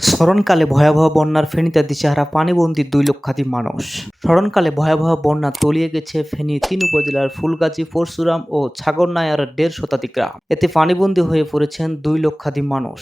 স্মরণকালে ভয়াবহ বন্যার ফেনীতে দিশেহারা পানিবন্দী দুই লক্ষাধিক মানুষ। স্মরণকালে ভয়াবহ বন্যা তলিয়ে গেছে ফেনী তিন উপজেলার ফুলগাজী, পরশুরাম ও ছাগরনায়ার দেড় শতাধিক গ্রাম। এতে পানিবন্দী হয়ে পড়েছেন দুই লক্ষাধিক মানুষ।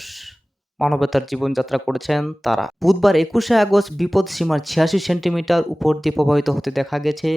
মানবতার জীবনযাত্রা করেছেন তারা। বুধবার একুশে আগস্ট বিপদ সীমার ছিয়াশি সেন্টিমিটার উপর দিয়ে প্রবাহিত হতে দেখা গেছে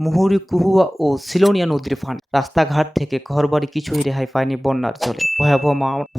মুহুরী, কুহুয়া ও সিলোনিয়া নদীর ফান রাস্তাঘাট থেকে ঘরবাড়ি কিছুই রেহাই পায়নি বন্যার জলে। ভয়াবহ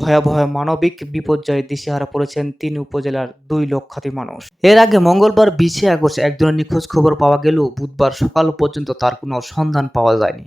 ভয়াবহ মানবিক বিপর্যয়ে দিশেহারা পড়েছেন তিন উপজেলার দুই লক্ষাধিক মানুষ। এর আগে মঙ্গলবার বিশে আগস্ট একজনের নিখোঁজ খবর পাওয়া গেলেও বুধবার সকাল পর্যন্ত তার কোনো সন্ধান পাওয়া যায়নি।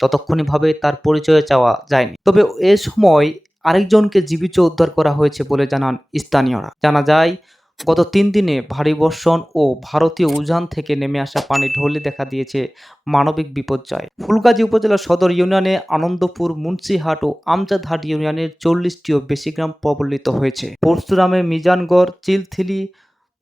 ততক্ষণিভাবে তার পরিচয় চাওয়া যায়নি। তবে এ সময় আরেকজনকে জীবিত উদ্ধার করা হয়েছে বলে জানান স্থানীয়রা। জানা যায়, গত তিন দিনে ভারী বর্ষণ ও ভারতীয় উজান থেকে নেমে আসা পানি ঢলে দেখা দিয়েছে মানবিক বিপর্যয়। ফুলগাজী উপজেলার সদর ইউনিয়নে আনন্দপুর, মুন্সিহাট ও আমজাদহাট ইউনিয়নের চল্লিশটিও বেশি গ্রাম প্রবলিত হয়েছে। পরশুরামে মিজানগড়, চিলথিলি,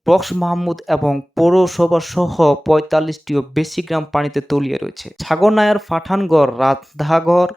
বক্স মাহমুদ এবং পৌরসভা সহ পঁয়তাল্লিশটিও বেশি গ্রাম পানিতে তলিয়ে রয়েছে। ছাগরনায়ার পাঠানগড় রাধাগড়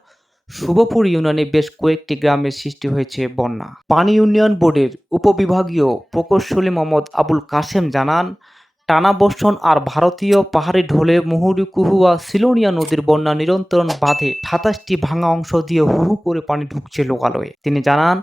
শুভপুর ইউনিয়নে বেশ কয়েকটি গ্রামের সৃষ্টি হয়েছে বন্যা। পানি ইউনিয়ন বোর্ডের উপবিভাগীয় প্রকৌশলী মোহাম্মদ আবুল কাশেম জানান, টানা বর্ষণ আর ভারতীয় পাহাড়ি ঢলে মুহুরি, কুহুয়া, সিলোনিয়া নদীর বন্যা নিরন্তর বাঁধে সাতাশটি ভাঙা অংশ দিয়ে হু হু করে পানি ঢুকছে লোকালয়ে। তিনি জানান,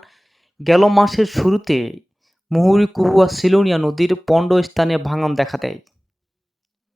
গেল মাসের শুরুতে মুহুরি, কুহুয়া, সিলোনিয়া নদীর পণ্ড স্থানে ভাঙন দেখা দেয়।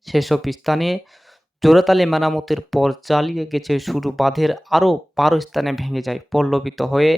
সেসব স্থানে জোড়াতালে মেরামতের পর চালিয়ে গেছে শুরু বাঁধের আরও বারো স্থানে ভেঙে যায়। পল্লবিত হয়ে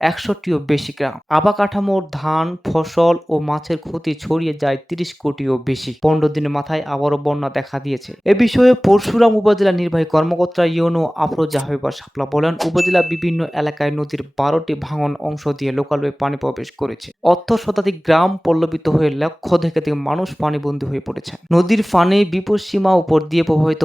একশোটিও বেশি গ্রাম। আবা কাঠামোর ধান, ফসল ও মাছের ক্ষতি ছড়িয়ে যায় তিরিশ কোটিও বেশি। পনেরো দিনের মাথায় আবারও বন্যা দেখা দিয়েছে। এ বিষয়ে পরশুরাম উপজেলা নির্বাহী কর্মকর্তা ইউনো আফরোজা হাবিবা শাপলা বলেন উপজেলা বিভিন্ন এলাকায় নদীর বারোটি ভাঙন অংশ দিয়ে লোকালয়ে পানি প্রবেশ করেছে। অর্থ শতাধিক গ্রাম পল্লবিত হয়ে লক্ষ থেকে থেকে মানুষ পানিবন্দী হয়ে পড়েছে। নদীর পানি বিপদসীমা উপর দিয়ে প্রবাহিত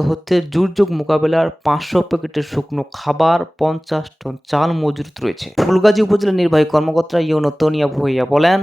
হচ্ছে। দুর্যোগ মোকাবেলার পাঁচশো প্যাকেটের শুকনো খাবার, পঞ্চাশ টন চাল মজুত রয়েছে। ফুলগাজী উপজেলা নির্বাহী কর্মকর্তা ইউনো তনিয়া ভুইয়া বলেন,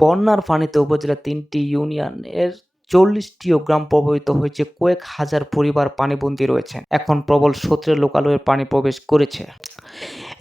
বন্যার পানিতে উপজেলার তিনটি ইউনিয়নের চল্লিশটিও গ্রাম প্রভাবিত হয়েছে, কয়েক হাজার পরিবার পানিবন্দী রয়েছে। এখন প্রবল স্রোতের লোকালয়ের পানি প্রবেশ করেছে।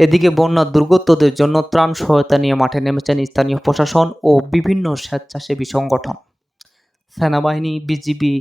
এদিকে বন্যা দুর্গতদের জন্য ত্রাণ সহায়তা নিয়ে মাঠে নেমেছেন স্থানীয় প্রশাসন ও বিভিন্ন স্বেচ্ছাসেবী সংগঠন। সেনাবাহিনী, বিজিবি,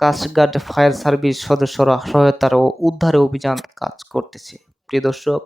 কাস্টগার্ড, ফায়ার সার্ভিস সদস্যরা সহায়তার ও উদ্ধারে অভিযান কাজ করতেছে। প্রিয় দর্শক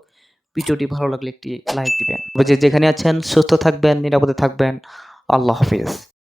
ভিডিওটি ভালো লাগলে একটি লাইক দিবেন। যে যেখানে আছেন, সুস্থ থাকবেন, নিরাপদে থাকবেন। আল্লাহ হাফিজ।